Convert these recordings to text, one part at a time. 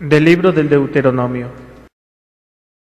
Del libro del Deuteronomio.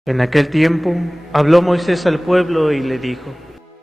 En aquel tiempo habló Moisés al pueblo y le dijo,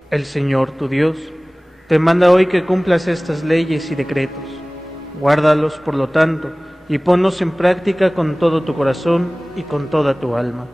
El Señor tu Dios te manda hoy que cumplas estas leyes y decretos. Guárdalos, por lo tanto, y ponlos en práctica con todo tu corazón y con toda tu alma.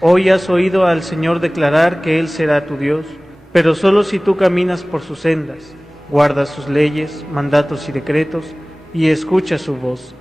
Hoy has oído al Señor declarar que Él será tu Dios, pero solo si tú caminas por sus sendas, guardas sus leyes, mandatos y decretos, y escuchas su voz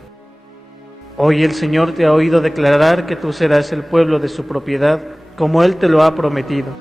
Hoy el Señor te ha oído declarar que tú serás el pueblo de su propiedad, como Él te lo ha prometido,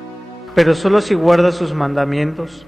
pero solo si guardas sus mandamientos.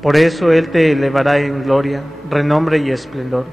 Por eso Él te elevará en gloria, renombre y esplendor,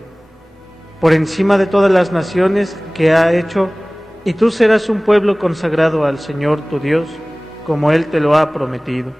por encima de todas las naciones que ha hecho, y tú serás un pueblo consagrado al Señor tu Dios, como Él te lo ha prometido.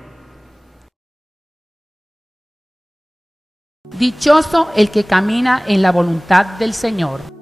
Dichoso el que camina en la voluntad del Señor.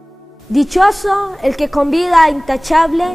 Dichoso el que con vida intachable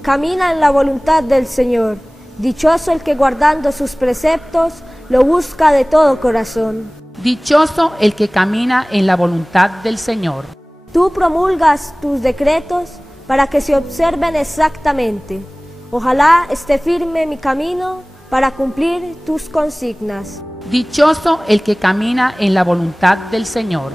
camina en la voluntad del Señor. Dichoso el que guardando sus preceptos lo busca de todo corazón. Dichoso el que camina en la voluntad del Señor. Tú promulgas tus decretos para que se observen exactamente. Ojalá esté firme mi camino para cumplir tus consignas. Dichoso el que camina en la voluntad del Señor.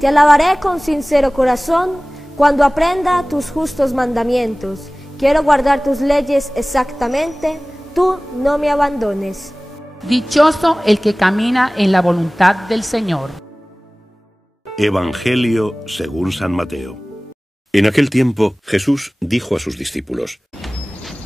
Te alabaré con sincero corazón cuando aprenda tus justos mandamientos, quiero guardar tus leyes exactamente, tú no me abandones. Dichoso el que camina en la voluntad del Señor. Evangelio según San Mateo. En aquel tiempo Jesús dijo a sus discípulos,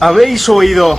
Habéis oído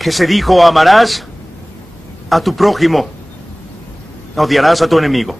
que se dijo, amarás a tu prójimo, odiarás a tu enemigo.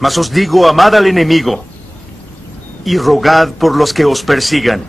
Mas os digo, amad al enemigo y rogad por los que os persigan,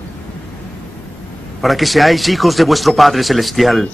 para que seáis hijos de vuestro Padre Celestial,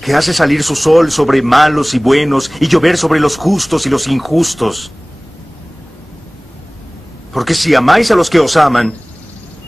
que hace salir su sol sobre malos y buenos y llover sobre los justos y los injustos. Porque si amáis a los que os aman,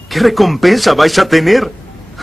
¿qué recompensa vais a tener?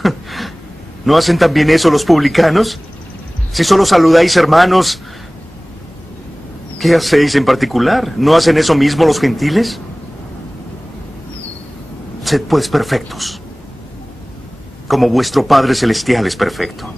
¿No hacen también eso los publicanos? Si solo saludáis hermanos, ¿Qué hacéis en particular? ¿No hacen eso mismo los gentiles? Sed pues perfectos, como vuestro Padre Celestial es perfecto.